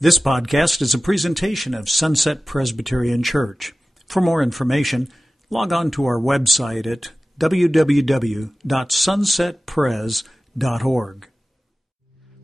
This podcast is a presentation of Sunset Presbyterian Church. For more information, log on to our website at www.sunsetpres.org.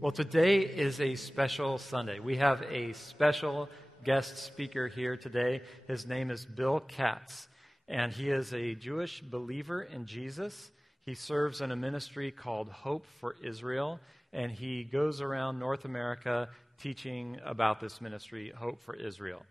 Well, today is a special Sunday. We have a special guest speaker here today. His name is Bill Katz, and he is a Jewish believer in Jesus. He serves in a ministry called Hope for Israel, and he goes around North America teaching about this ministry, Hope for Israel.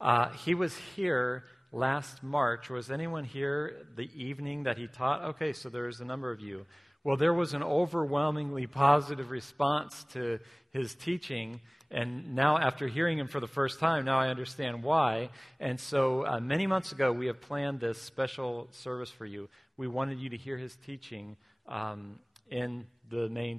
Uh, he was here last March. Was anyone here the evening that he taught? Okay, so there's a number of you. Well, there was an overwhelmingly positive response to his teaching. And now, after hearing him for the first time, now I understand why. And so, uh, many months ago, we have planned this special service for you. We wanted you to hear his teaching um, in the main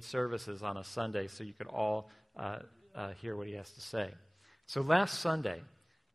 services on a Sunday so you could all uh, uh, hear what he has to say. So last Sunday,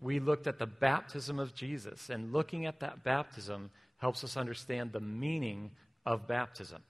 we looked at the baptism of Jesus, and looking at that baptism helps us understand the meaning of baptism.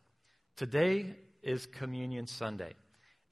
Today is Communion Sunday.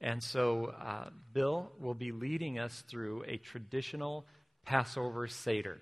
And so uh, Bill will be leading us through a traditional Passover Seder.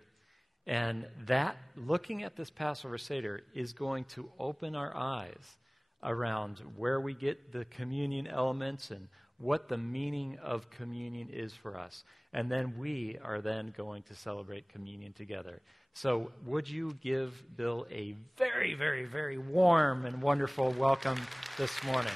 And that, looking at this Passover Seder, is going to open our eyes around where we get the communion elements and what the meaning of communion is for us. And then we are then going to celebrate communion together. So, would you give Bill a very, very, very warm and wonderful welcome this morning?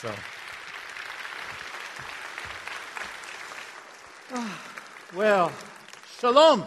So. Ah, well, shalom.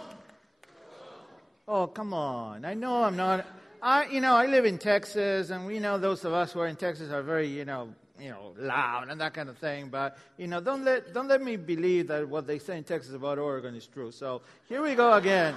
Oh, come on. I know I'm not. I, you know, I live in Texas, and we know those of us who are in Texas are very, you know, you know, loud and that kind of thing. But you know, don't let don't let me believe that what they say in Texas about Oregon is true. So here we go again.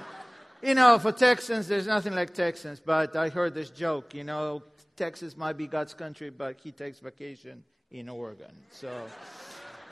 you know, for Texans, there's nothing like Texans. But I heard this joke. You know, Texas might be God's country, but He takes vacation in Oregon. So,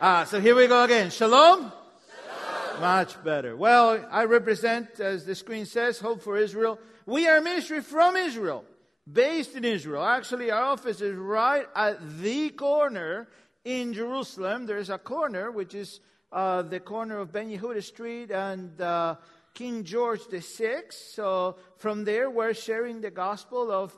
ah, so here we go again. Shalom. Shalom. Much better. Well, I represent, as the screen says, Hope for Israel. We are ministry from Israel based in Israel. Actually, our office is right at the corner in Jerusalem. There's a corner, which is uh, the corner of Ben Yehuda Street and uh, King George VI. So from there, we're sharing the gospel of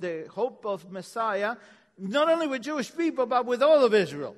the hope of Messiah, not only with Jewish people, but with all of Israel.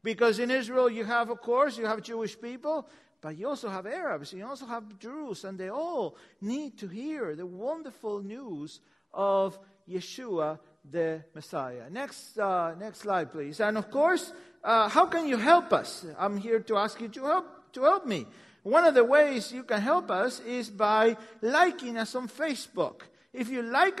Because in Israel, you have, of course, you have Jewish people, but you also have Arabs, you also have Druze, and they all need to hear the wonderful news of Yeshua the Messiah. Next, uh, next slide, please. And of course, uh, how can you help us? I'm here to ask you to help to help me. One of the ways you can help us is by liking us on Facebook. If you like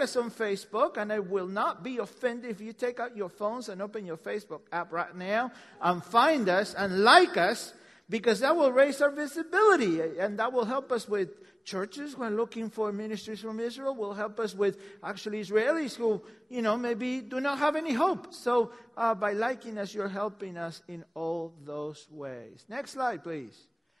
us on Facebook, and I will not be offended if you take out your phones and open your Facebook app right now and find us and like us, because that will raise our visibility and that will help us with churches are looking for ministries from Israel, will help us with actually Israelis who, you know, maybe do not have any hope. So uh, by liking us, you're helping us in all those ways. Next slide, please.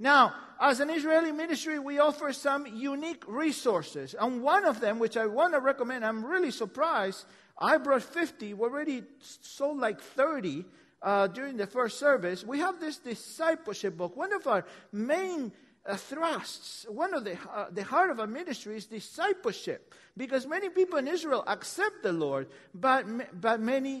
Now, as an Israeli ministry, we offer some unique resources. And one of them, which I want to recommend, I'm really surprised. I brought 50, we already sold like 30 uh, during the first service. We have this discipleship book. One of our main uh, thrusts, one of the, uh, the heart of our ministry is discipleship. Because many people in Israel accept the Lord, but, but many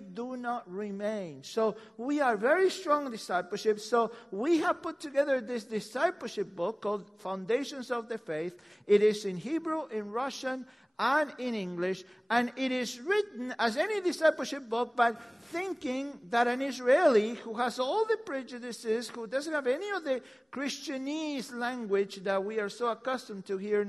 do not remain. So we are very strong discipleship. So we have put together this discipleship book called Foundations of the Faith. It is in Hebrew, in Russian, and in English, and it is written as any discipleship book, but thinking that an Israeli who has all the prejudices, who doesn't have any of the Christianese language that we are so accustomed to here in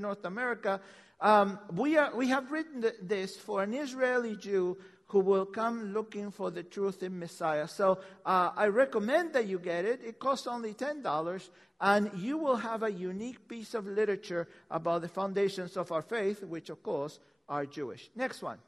North America, um, we, are, we have written this for an Israeli Jew who will come looking for the truth in Messiah. So uh, I recommend that you get it. It costs only $10, and you will have a unique piece of literature about the foundations of our faith, which, of course, are Jewish. Next one.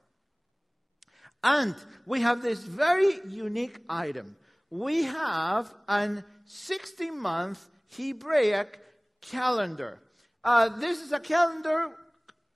And we have this very unique item. We have an 60 month Hebraic calendar. Uh, this is a calendar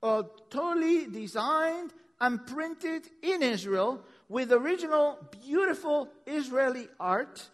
uh, totally designed and printed in Israel with original beautiful Israeli art.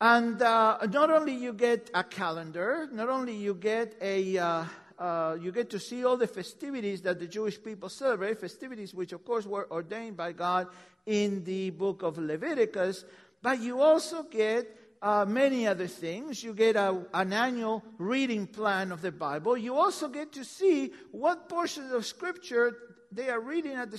And uh, not only you get a calendar, not only you get a uh, uh, you get to see all the festivities that the Jewish people celebrate, festivities which, of course, were ordained by God in the book of Leviticus, but you also get uh, many other things. You get a, an annual reading plan of the Bible. You also get to see what portions of Scripture they are reading at the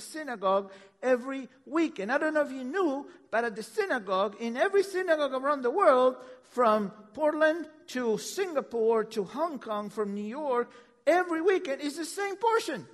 synagogue every week. And I don't know if you knew, but at the synagogue, in every synagogue around the world, from Portland to Singapore to Hong Kong, from New York, every weekend is the same portion.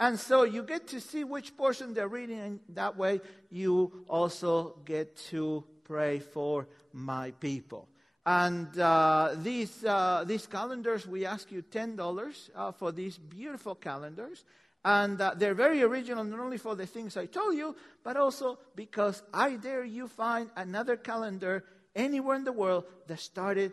And so you get to see which portion they're reading, and that way you also get to pray for my people. And uh, these, uh, these calendars, we ask you $10 uh, for these beautiful calendars. And uh, they're very original, not only for the things I told you, but also because I dare you find another calendar anywhere in the world that started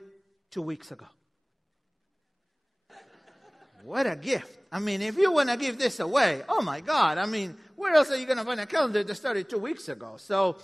two weeks ago. What a gift. I mean, if you want to give this away, oh my God, I mean, where else are you going to find a calendar that started two weeks ago? So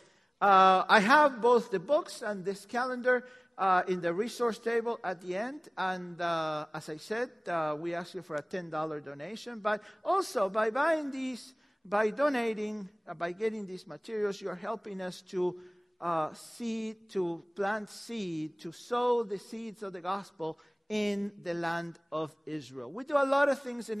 uh, I have both the books and this calendar uh, in the resource table at the end. And uh, as I said, uh, we ask you for a $10 donation. But also, by buying these, by donating, uh, by getting these materials, you're helping us to uh, seed, to plant seed, to sow the seeds of the gospel in the land of Israel. We do a lot of things in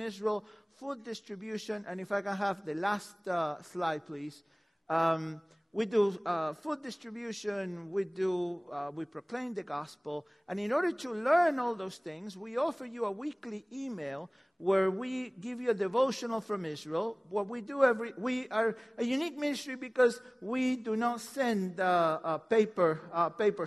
Israel, food distribution, and if I can have the last uh, slide, please. Um, we do uh, food distribution, we do, uh, we proclaim the gospel, and in order to learn all those things, we offer you a weekly email where we give you a devotional from Israel. What we do every, we are a unique ministry because we do not send uh, uh paper, uh, paper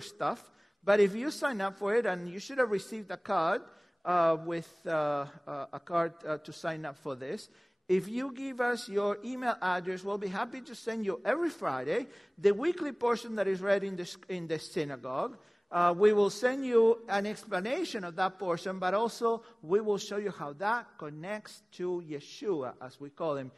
stuff. But if you sign up for it, and you should have received a card uh, with a card to sign up for this. If you give us your email address, we'll be happy to send you every Friday the weekly portion that is read in the, in the synagogue. Uh, we will send you an explanation of that portion, but also we will show you how that connects to Yeshua, as we call him,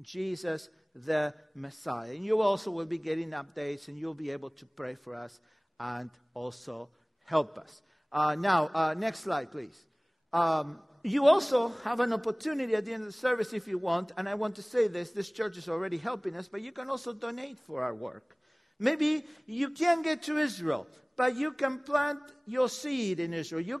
Jesus the Messiah. And you also will be getting updates and you'll be able to pray for us and also help us. Uh, now, uh, next slide, please. Um, you also have an opportunity at the end of the service if you want, and I want to say this this church is already helping us, but you can also donate for our work. Maybe you can't get to Israel, but you can plant your seed in Israel. You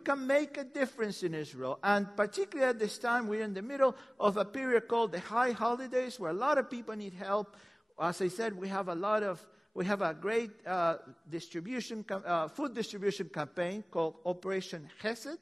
can make a difference in Israel. And particularly at this time, we're in the middle of a period called the high holidays where a lot of people need help. As I said, we have a lot of we have a great uh, distribution, uh, food distribution campaign called Operation Chesed,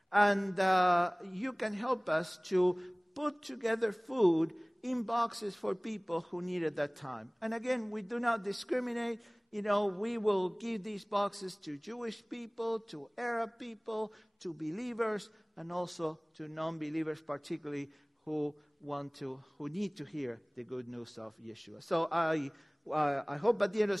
and uh, you can help us to put together food in boxes for people who need it that time. And again, we do not discriminate. You know, we will give these boxes to Jewish people, to Arab people, to believers, and also to non-believers, particularly who want to, who need to hear the good news of Yeshua. So I uh, I hope at the end of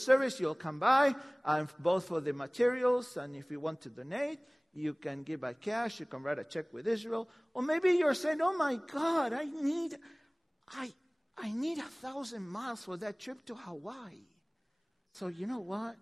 service you'll come by, uh, both for the materials and if you want to donate, you can give by cash. You can write a check with Israel, or maybe you're saying, "Oh my God, I need, I, I need a thousand miles for that trip to Hawaii." So you know what?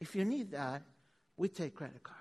If you need that, we take credit cards.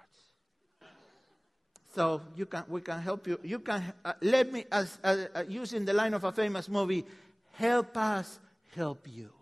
So you can, we can help you. You can uh, let me, as uh, uh using the line of a famous movie, help us help you.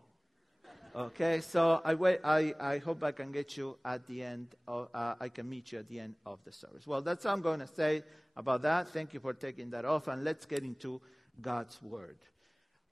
Okay, so I, wait, I, I hope I can get you at the end, of, uh, I can meet you at the end of the service. Well, that's all I'm going to say about that. Thank you for taking that off, and let's get into God's Word.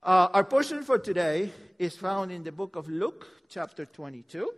Uh, our portion for today is found in the book of Luke, chapter 22.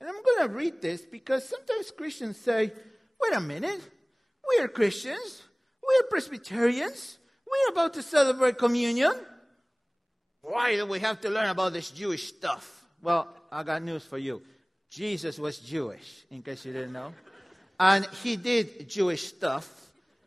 And I'm going to read this because sometimes Christians say, wait a minute, we are Christians, we are Presbyterians, we're about to celebrate communion. Why do we have to learn about this Jewish stuff? Well, I got news for you. Jesus was Jewish, in case you didn't know. And he did Jewish stuff,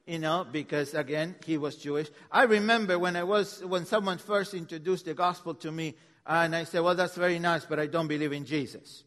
you know, because again, he was Jewish. I remember when I was, when someone first introduced the gospel to me, and I said, well, that's very nice, but I don't believe in Jesus.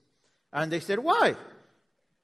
And they said, why?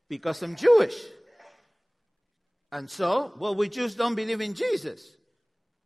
Because I'm Jewish. And so, well, we Jews don't believe in Jesus.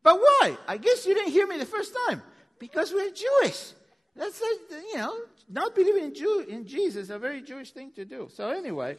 But why? I guess you didn't hear me the first time. Because we're Jewish. That's you know, not believing in, Jew, in Jesus a very Jewish thing to do. So anyway,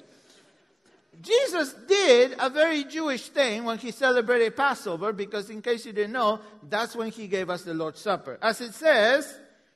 Jesus did a very Jewish thing when he celebrated Passover, because in case you didn't know, that's when he gave us the Lord's Supper. As it says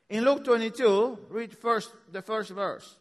in Luke 22, read first the first verse.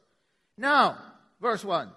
Now, verse 1.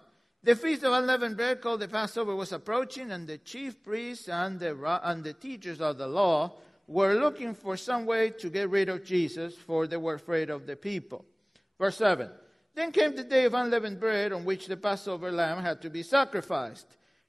The feast of unleavened bread called the Passover was approaching, and the chief priests and the, and the teachers of the law were looking for some way to get rid of Jesus, for they were afraid of the people. Verse 7 Then came the day of unleavened bread on which the Passover lamb had to be sacrificed.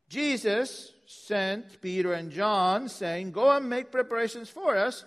Jesus sent Peter and John, saying, Go and make preparations for us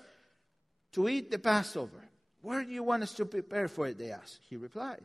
to eat the Passover. Where do you want us to prepare for it? They asked. He replied,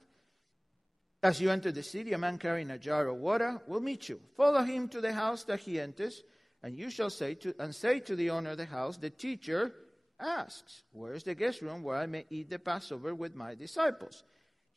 As you enter the city, a man carrying a jar of water will meet you. Follow him to the house that he enters and you shall say to, and say to the owner of the house, the teacher asks, Where is the guest room where I may eat the Passover with my disciples?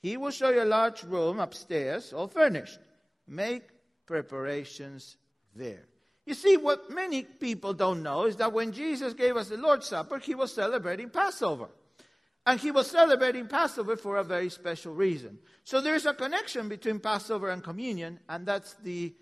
He will show you a large room upstairs, all furnished. Make preparations there. You see, what many people don't know is that when Jesus gave us the Lord's Supper, he was celebrating Passover. And he was celebrating Passover for a very special reason. So there's a connection between Passover and communion, and that's the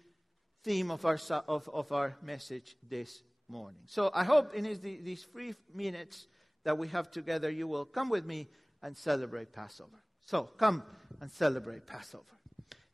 theme of our, of, of our message this morning. So I hope in these three minutes that we have together, you will come with me and celebrate Passover. So come and celebrate Passover.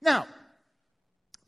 Now,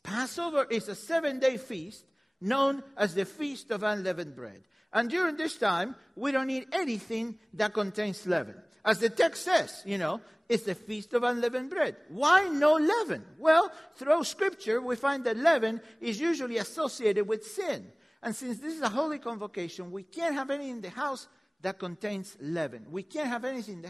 Passover is a seven day feast known as the Feast of Unleavened Bread. And during this time, we don't eat anything that contains leaven. As the text says, you know, it's the feast of unleavened bread. Why no leaven? Well, throughout scripture, we find that leaven is usually associated with sin. And since this is a holy convocation, we can't have anything in the house that contains leaven. We can't have anything in the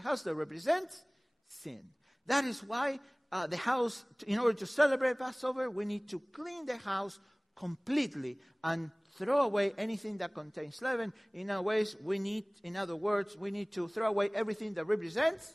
house that represents sin. That is why uh, the house, in order to celebrate Passover, we need to clean the house completely and throw away anything that contains leaven. In other ways, we need, in other words, we need to throw away everything that represents.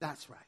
That's right.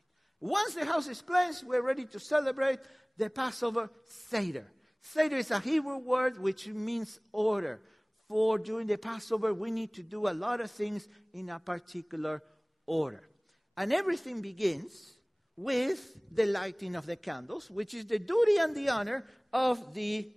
Once the house is cleansed, we're ready to celebrate the Passover Seder. Seder is a Hebrew word which means order. For during the Passover, we need to do a lot of things in a particular order. And everything begins with the lighting of the candles, which is the duty and the honor of the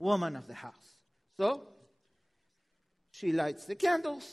woman of the house. So, she lights the candles.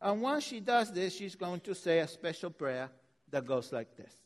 And once she does this, she's going to say a special prayer that goes like this.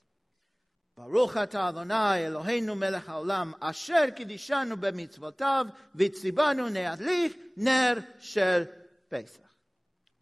ברוך אתה אדוני אלוהינו מלך העולם אשר קידישנו במצוותיו וציוונו להדליק נר של פסח.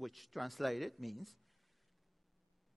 Which translated means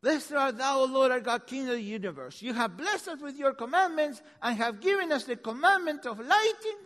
Blessed art thou, O Lord our God, King of the universe. You have blessed us with your commandments and have given us the commandment of lighting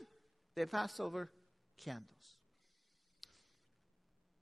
the Passover candles.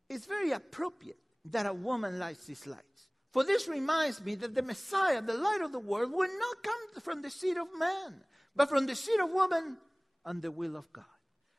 It's very appropriate that a woman lights these lights. For this reminds me that the Messiah, the light of the world, will not come from the seed of man, but from the seed of woman and the will of God.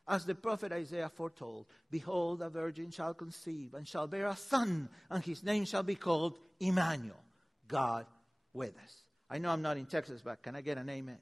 As the prophet Isaiah foretold, Behold, a virgin shall conceive and shall bear a son, and his name shall be called Emmanuel, God with us. I know I'm not in Texas, but can I get an amen?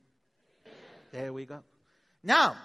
There we go. Now,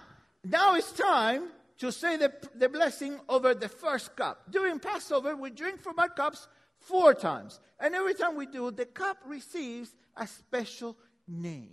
now it's time to say the, the blessing over the first cup. During Passover, we drink from our cups four times. And every time we do, the cup receives a special name.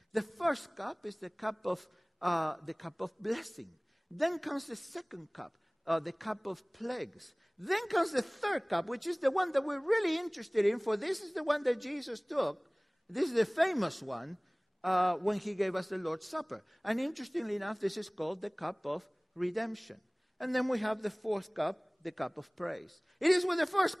The first cup is the cup of, uh, the cup of blessing. Then comes the second cup, uh, the cup of plagues. Then comes the third cup, which is the one that we're really interested in, for this is the one that Jesus took. This is the famous one uh, when he gave us the Lord's Supper. And interestingly enough, this is called the cup of redemption. And then we have the fourth cup, the cup of praise. It is with the first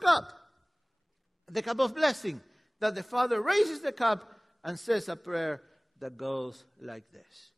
cup, the cup of blessing, that the Father raises the cup and says a prayer that goes like this.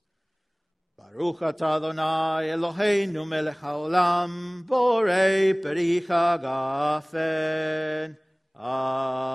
Baruch atah Adonai Eloheinu melech haolam borei pri hagafen. Amen.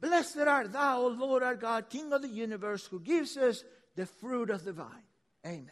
Blessed art thou, O Lord our God, King of the universe, who gives us the fruit of the vine. Amen.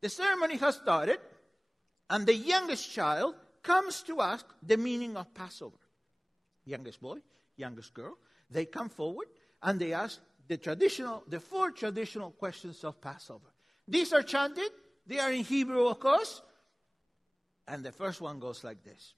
The ceremony has started, and the youngest child comes to ask the meaning of Passover. Youngest boy, youngest girl, they come forward and they ask the traditional, the four traditional questions of Passover. These are chanted They are in Hebrew, of course. And the first one goes like this.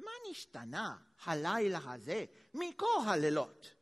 Manishtana halayla hazeh miko halilot.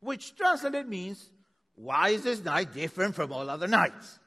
Which translated means, why is this night different from all other nights?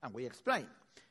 And we explain.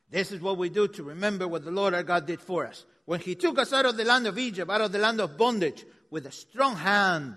This is what we do to remember what the Lord our God did for us. When He took us out of the land of Egypt, out of the land of bondage, with a strong hand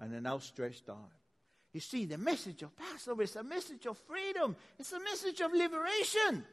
and an outstretched arm. You see, the message of Passover is a message of freedom, it's a message of liberation.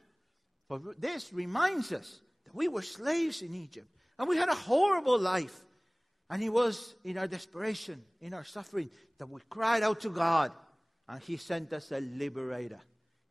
For this reminds us that we were slaves in Egypt and we had a horrible life. And it was in our desperation, in our suffering, that we cried out to God and He sent us a liberator.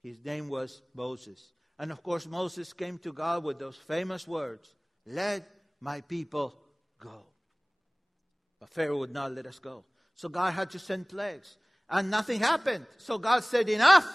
His name was Moses. And of course, Moses came to God with those famous words Let my people go. But Pharaoh would not let us go. So God had to send plagues. And nothing happened. So God said, Enough!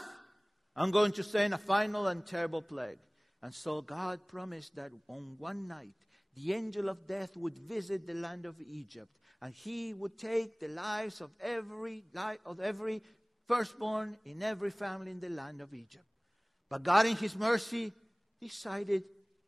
I'm going to send a final and terrible plague. And so God promised that on one night, the angel of death would visit the land of Egypt, and he would take the lives of every, of every firstborn in every family in the land of Egypt. But God, in His mercy, decided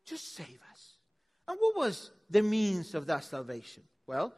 to save us. And what was the means of that salvation? Well,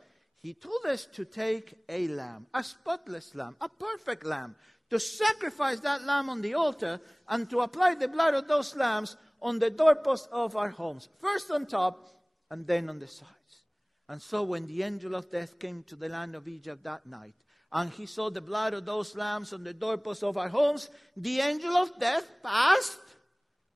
He told us to take a lamb, a spotless lamb, a perfect lamb, to sacrifice that lamb on the altar and to apply the blood of those lambs on the doorposts of our homes, first on top and then on the sides. And so when the angel of death came to the land of Egypt that night, and he saw the blood of those lambs on the doorposts of our homes, the angel of death passed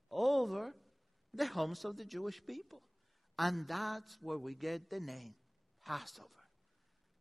over the homes of the Jewish people. And that's where we get the name Passover.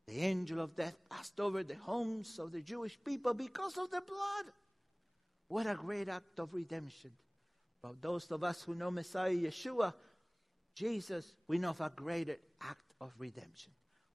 The angel of death passed over the homes of the Jewish people because of the blood. What a great act of redemption. But those of us who know Messiah Yeshua, Jesus, we know of a greater act of redemption.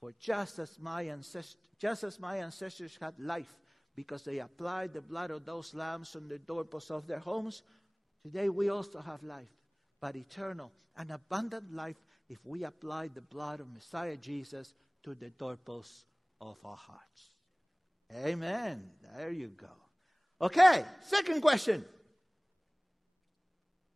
For just as my ancestors, just as my ancestors had life because they applied the blood of those lambs on the doorposts of their homes, today we also have life, but eternal and abundant life if we apply the blood of Messiah Jesus to the doorposts of our hearts. Amen. There you go. Okay, second question.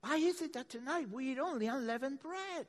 Why is it that tonight we eat only unleavened bread?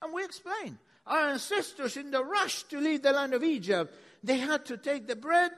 And we explain. Our ancestors, in the rush to leave the land of Egypt, they had to take the bread,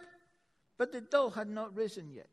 but the dough had not risen yet.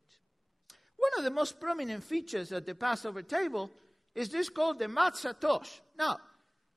One of the most prominent features at the Passover table is this called the matzah tosh. Now,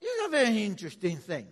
it's a very interesting thing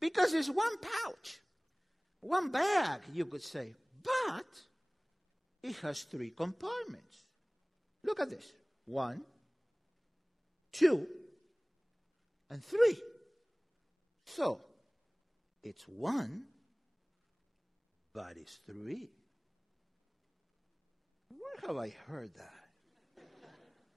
because it's one pouch, one bag, you could say, but it has three compartments. Look at this one, two, and three. So, it's one, but it's three. Where have I heard that?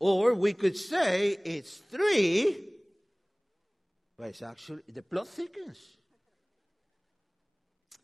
or we could say it's three, but it's actually, the plot thickens.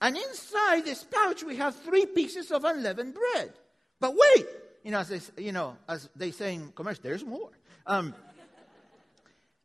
And inside this pouch, we have three pieces of unleavened bread. But wait, you know, as they, you know, as they say in commercial, there's more. Um,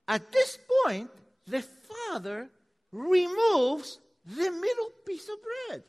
at this point, the father removes the middle piece of bread.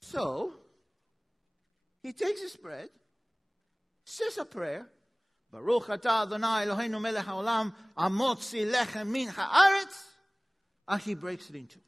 So, he takes his bread, says a prayer, Baruch atah Adonai Eloheinu melech haolam amotzi lechem min haaretz, and he breaks it into.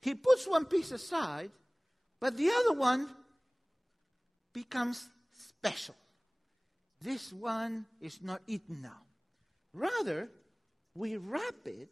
He puts one piece aside, but the other one becomes special. This one is not eaten now. Rather, we wrap it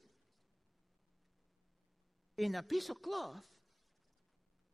in a piece of cloth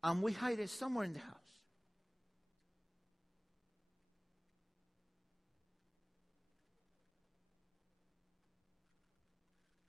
and we hide it somewhere in the house.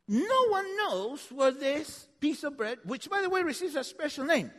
No one knows where this piece of bread, which by the way receives a special name,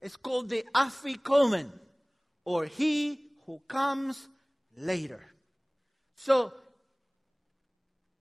it's called the afikomen, or he who comes later. So,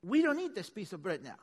we don't eat this piece of bread now.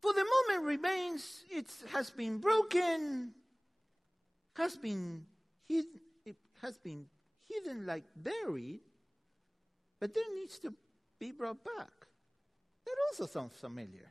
For the moment remains, it has been broken, has been hidden, it has been hidden like buried, but then needs to be brought back. That also sounds familiar.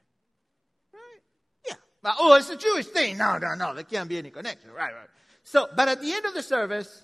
Right? Yeah. But, oh, it's a Jewish thing. No, no, no. There can't be any connection. Right, right. So, but at the end of the service,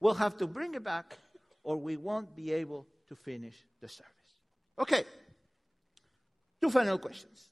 we'll have to bring it back or we won't be able to finish the service. Okay. Two final questions.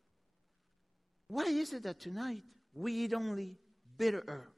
Why is it that tonight we eat only bitter herbs?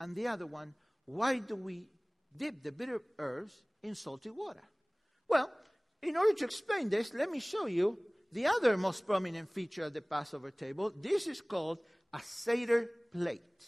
And the other one, why do we dip the bitter herbs in salty water? Well, in order to explain this, let me show you the other most prominent feature of the Passover table. This is called a Seder plate.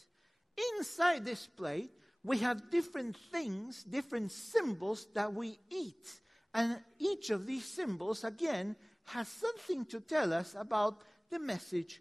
Inside this plate, we have different things, different symbols that we eat. And each of these symbols, again, has something to tell us about the message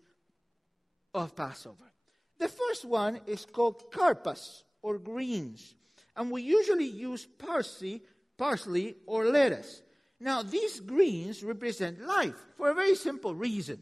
of Passover. The first one is called karpas or greens, and we usually use parsley, parsley or lettuce. Now, these greens represent life for a very simple reason.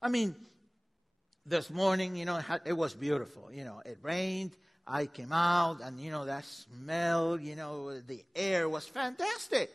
I mean, this morning, you know, it was beautiful. You know, it rained. I came out, and you know that smell. You know, the air was fantastic.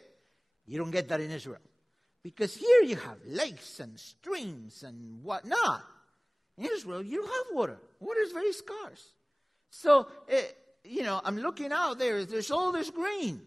You don't get that in Israel, because here you have lakes and streams and whatnot. In Israel, you don't have water. Water is very scarce. So, uh, you know, I'm looking out there. There's all this green.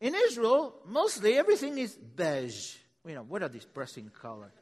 In Israel, mostly everything is beige. You know, what a depressing color.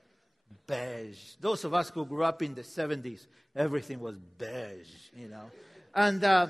Beige. Those of us who grew up in the 70s, everything was beige, you know. And uh,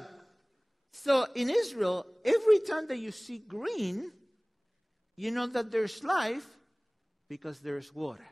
so in Israel, every time that you see green, you know that there's life because there's water.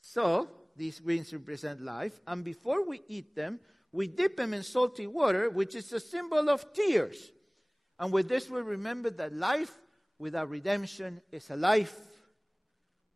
So these greens represent life. And before we eat them, we dip them in salty water, which is a symbol of tears. And with this, we remember that life without redemption is a life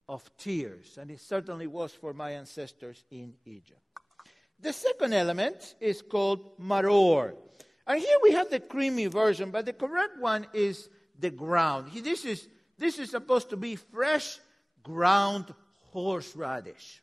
of tears. And it certainly was for my ancestors in Egypt. The second element is called maror. And here we have the creamy version, but the correct one is the ground. This is, this is supposed to be fresh ground horseradish.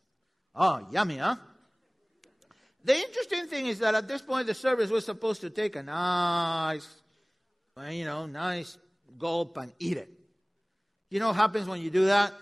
Oh, yummy, huh? The interesting thing is that at this point, the service was supposed to take a nice, you know, nice gulp and eat it. You know what happens when you do that?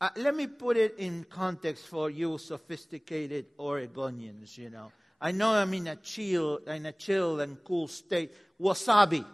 Uh, let me put it in context for you sophisticated Oregonians, you know. I know I'm in a chill, in a chill and cool state. Wasabi.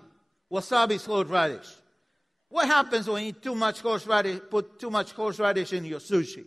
Wasabi is horseradish. What happens when you eat too much horseradish, put too much horseradish in your sushi?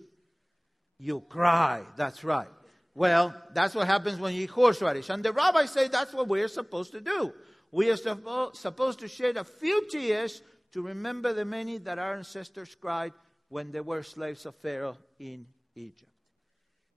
You cry. That's right. Well, that's what happens when you eat horseradish. And the rabbis say that's what we're supposed to do. We are suppo- supposed to shed a few tears to remember the many that our ancestors cried when they were slaves of Pharaoh in Egypt.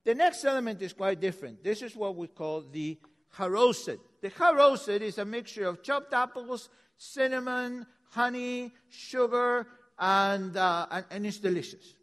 The next element is quite different. This is what we call the haroset. The haroset is a mixture of chopped apples, cinnamon, honey, sugar, and, uh, and, and it's delicious.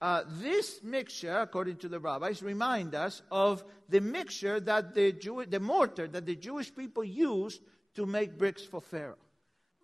Uh, this mixture, according to the rabbis, remind us of the mixture that the Jew, the mortar that the Jewish people used to make bricks for Pharaoh.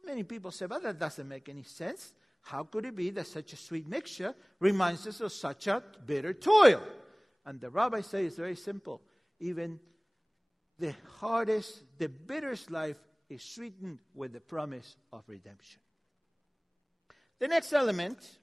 Many people say, "But that doesn't make any sense. How could it be that such a sweet mixture reminds us of such a bitter toil?" And the rabbis say it's very simple. Even the hardest, the bitterest life is sweetened with the promise of redemption. The next element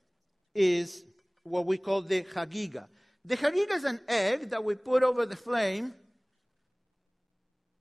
is what we call the Hagiga. The Hagiga is an egg that we put over the flame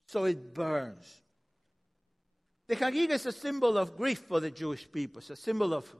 so it burns. The Hagiga is a symbol of grief for the Jewish people, it's a symbol of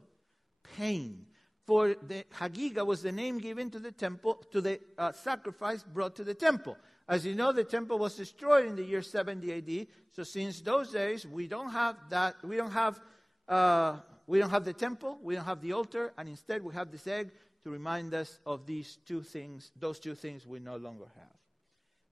pain. For the Hagiga was the name given to the temple, to the uh, sacrifice brought to the temple. As you know, the temple was destroyed in the year 70 AD. So since those days, we don't have that. We don't have. Uh, we don't have the temple. We don't have the altar, and instead we have this egg to remind us of these two things, those two things we no longer have.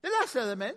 The last element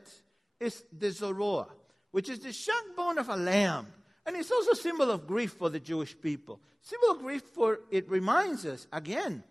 is the Zeroa, which is the shank bone of a lamb. And it's also a symbol of grief for the Jewish people. Symbol of grief for it reminds us again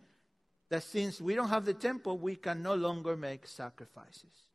that since we don't have the temple, we can no longer make sacrifices.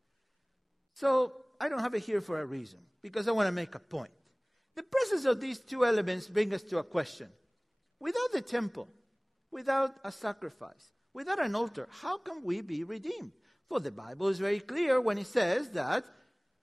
So I don't have it here for a reason, because I want to make a point. The presence of these two elements brings us to a question. Without the temple, without a sacrifice, without an altar, how can we be redeemed? For the Bible is very clear when it says that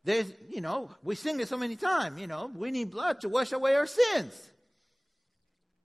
there's, you know, we sing it so many times, you know, we need blood to wash away our sins.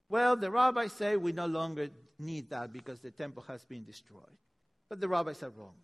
Well, the rabbis say we no longer need that because the temple has been destroyed. But the rabbis are wrong.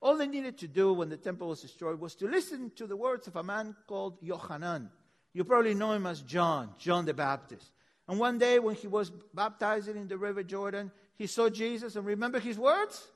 All they needed to do when the temple was destroyed was to listen to the words of a man called Yohanan. You probably know him as John, John the Baptist. And one day when he was baptizing in the river Jordan, he saw Jesus and remember his words?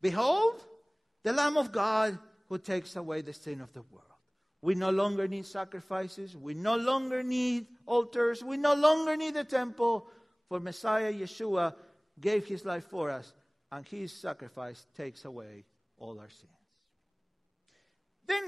Behold, the Lamb of God who takes away the sin of the world. We no longer need sacrifices. We no longer need altars. We no longer need a temple. For Messiah Yeshua gave his life for us, and his sacrifice takes away all our sins. Then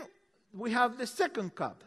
we have the second cup,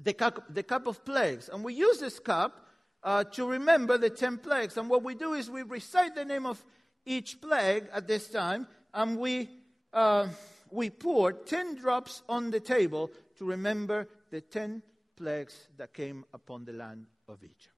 the cup, the cup of plagues. And we use this cup uh, to remember the ten plagues. And what we do is we recite the name of each plague at this time, and we, uh, we pour ten drops on the table to remember the ten plagues that came upon the land of Egypt.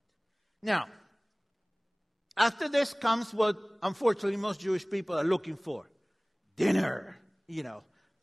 Now, after this comes what unfortunately most Jewish people are looking for dinner, you know,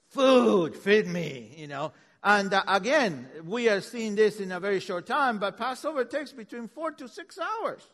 food, feed me, you know. And uh, again, we are seeing this in a very short time, but Passover takes between four to six hours.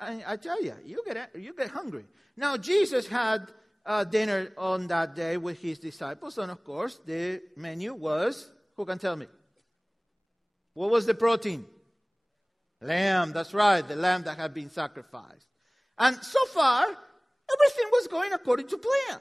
And I tell you, you get, you get hungry. Now, Jesus had uh, dinner on that day with his disciples, and of course, the menu was who can tell me? What was the protein? Lamb, that's right, the lamb that had been sacrificed. And so far, everything was going according to plan.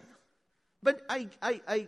But I, I, I,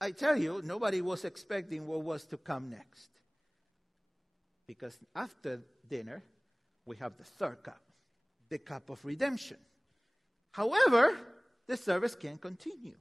I tell you, nobody was expecting what was to come next. Because after dinner, we have the third cup, the cup of redemption. However, the service can continue.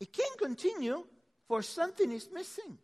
It can continue for something is missing.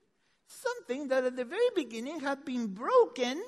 Something that at the very beginning had been broken,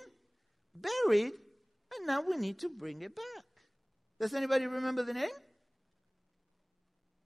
buried, and now we need to bring it back. Does anybody remember the name?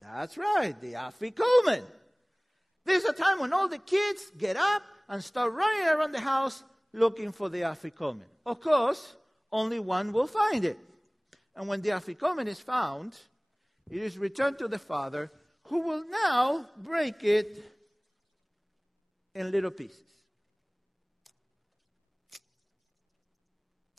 That's right, the Afikomen. There's a time when all the kids get up and start running around the house looking for the Afikomen. Of course, only one will find it. And when the Afikomen is found, it is returned to the father, who will now break it in little pieces.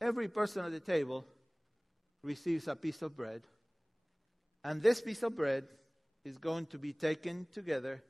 Every person at the table receives a piece of bread, and this piece of bread is going to be taken together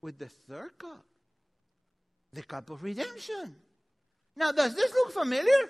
with the third cup, the cup of redemption. Now, does this look familiar?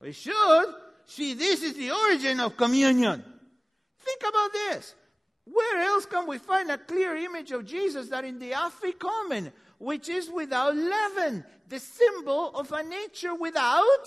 We should. See, this is the origin of communion. Think about this. Where else can we find a clear image of Jesus than in the Afikomen, which is without leaven, the symbol of a nature without?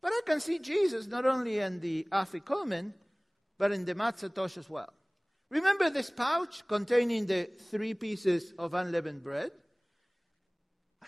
But I can see Jesus not only in the Afikomen, but in the Matzah Tosh as well. Remember this pouch containing the three pieces of unleavened bread?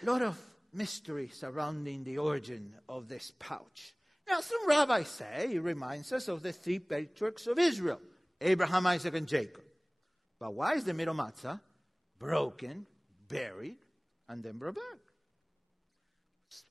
A lot of mystery surrounding the origin of this pouch. Now, some rabbis say it reminds us of the three patriarchs of Israel Abraham, Isaac, and Jacob. But why is the middle matzah broken, buried, and then brought back?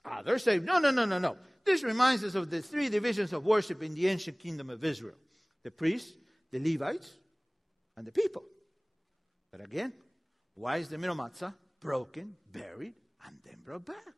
Others say, no, no, no, no, no. This reminds us of the three divisions of worship in the ancient kingdom of Israel the priests, the Levites, and the people. But again, why is the middle matzah broken, buried, and then brought back?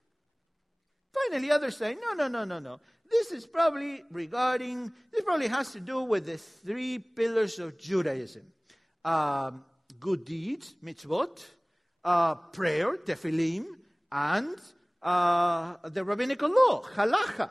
Finally, others say, no, no, no, no, no. This is probably regarding, this probably has to do with the three pillars of Judaism um, good deeds, mitzvot, uh, prayer, tefillin, and uh, the rabbinical law, halacha.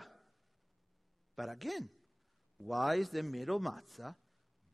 But again, why is the middle matzah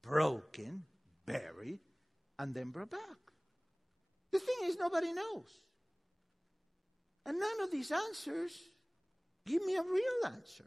broken, buried, and then brought back? The thing is, nobody knows. And none of these answers Give me a real answer.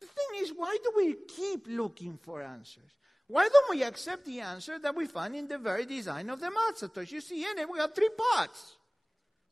The thing is, why do we keep looking for answers? Why don't we accept the answer that we find in the very design of the matzah? You see in it, we have three parts,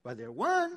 but they're one.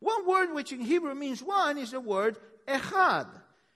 One word which in Hebrew means one is the word echad.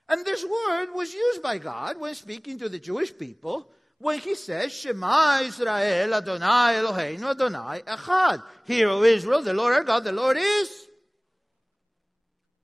And this word was used by God when speaking to the Jewish people when he says, Shema Israel Adonai Eloheinu Adonai Echad. Hear, O Israel, the Lord our God, the Lord is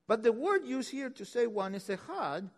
but the word used here to say one is echad,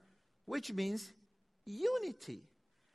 which means unity.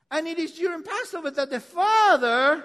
And it is during Passover that the Father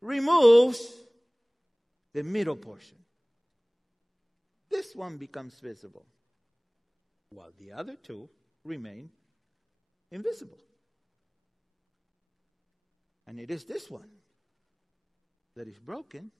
removes the middle portion. This one becomes visible, while the other two remain invisible. And it is this one that is broken,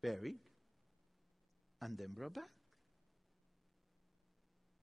buried, and then brought back.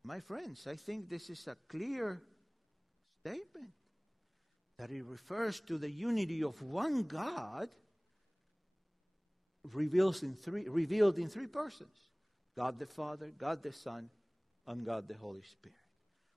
My friends, I think this is a clear statement that it refers to the unity of one God reveals in three, revealed in three persons God the Father, God the Son, and God the Holy Spirit.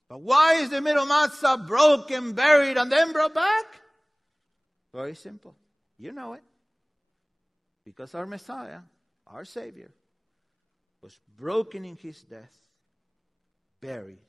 But why is the middle matzah broken, buried, and then brought back? Very simple. You know it. Because our Messiah, our Savior, was broken in his death, buried,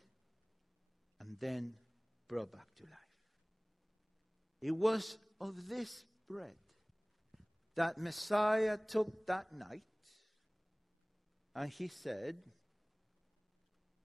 and then brought back to life. It was of this bread that Messiah took that night and he said,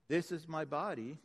This is my body,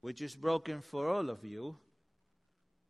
which is broken for all of you.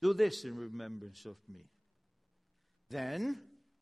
Do this in remembrance of me. Then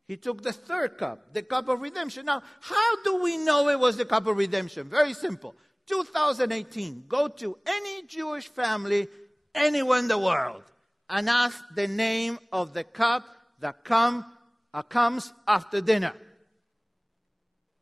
he took the third cup, the cup of redemption. Now, how do we know it was the cup of redemption? Very simple. 2018, go to any Jewish family anywhere in the world and ask the name of the cup that come, uh, comes after dinner.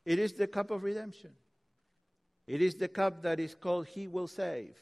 It is the cup of redemption. It is the cup that is called He Will Save.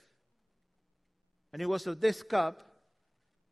And it was of this cup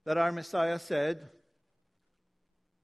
that our Messiah said,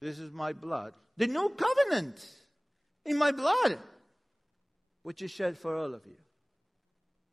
This is my blood. The new covenant in my blood, which is shed for all of you.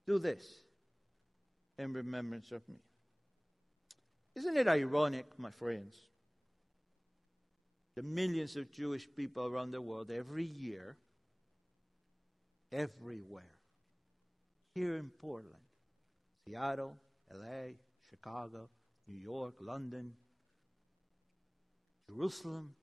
Do this in remembrance of me. Isn't it ironic, my friends? The millions of Jewish people around the world every year, everywhere, here in Portland, Seattle, LA, Chicago, New York, London, Jerusalem,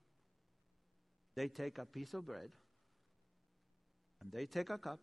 they take a piece of bread and they take a cup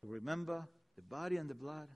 to remember the body and the blood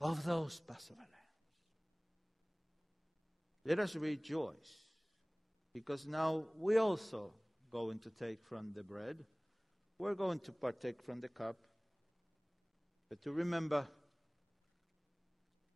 of those Passover lambs. Let us rejoice because now we also going to take from the bread. We're going to partake from the cup. But to remember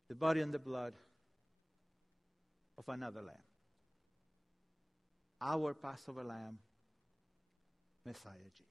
the body and the blood of another lamb. Our Passover lamb, Messiah Jesus.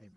Amen.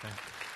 Thank you.